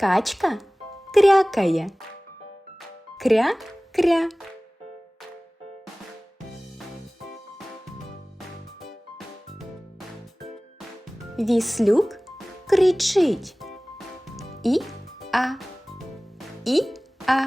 Качка крякає. Кря-кря. Віслюк кричить. І а. І а.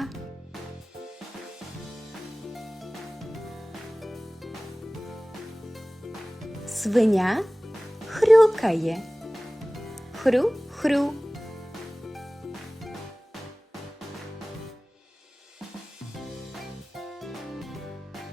Свиня хрюкає. Хрю-хрю.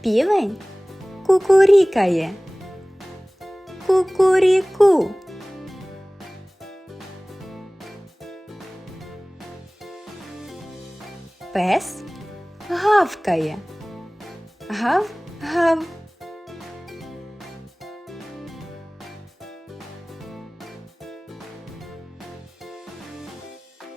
Півень кукурікає. Кукуріку. Пес гавкає. Гав-гав.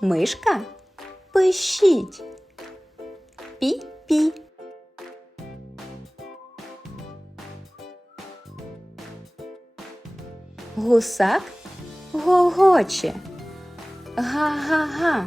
Мишка пищить. Пі-пі. Гусак гогоче. Га-га-га.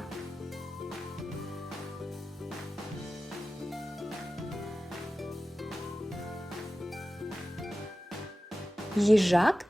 Їжак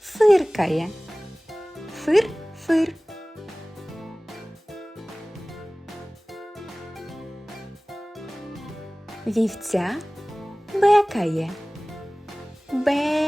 фиркає. Фир-фир. Вівця бекає. Бе.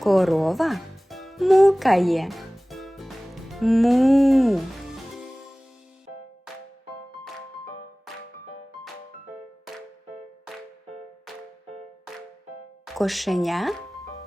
Корова мукає. Му. Кошеня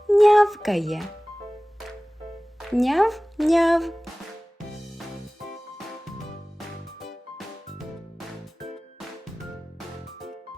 нявкає. Няв-няв.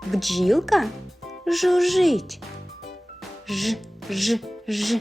Бджілка жужить. Ж-ж-ж.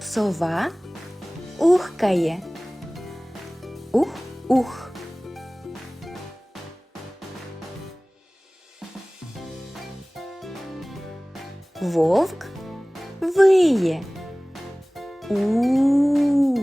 Сова ухкає. Ух-ух. Вовк виє. У.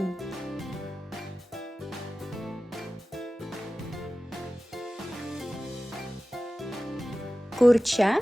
Курча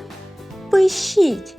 пищить.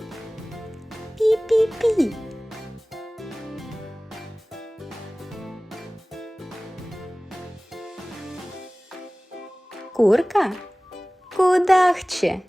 Пі-пі-пі. Курка кудахче.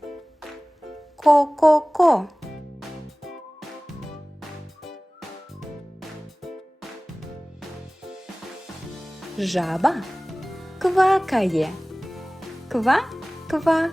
Ко-ко-ко. Жаба квакає. Ква-ква.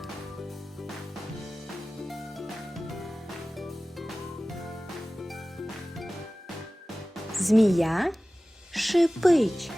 Змія шипить.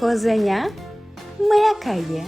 Козеня мекає.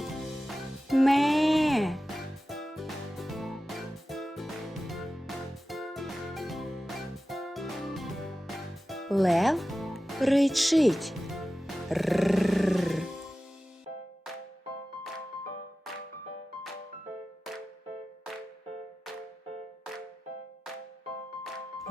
Ме. Лев ричить. Рррр.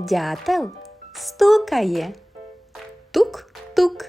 Дятел стукає. Тук-тук.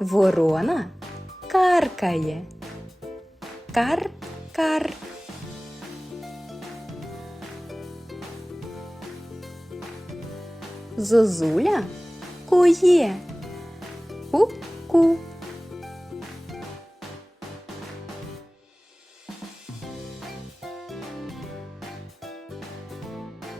Ворона каркає. Кар-кар. Зозуля кує. Ку-ку.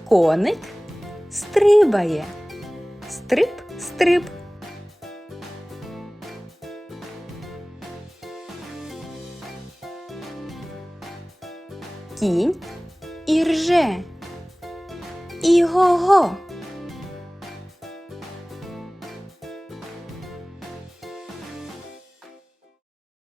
Коник стрибає. Стриб, стриб. Кінь ірже. Іго-го.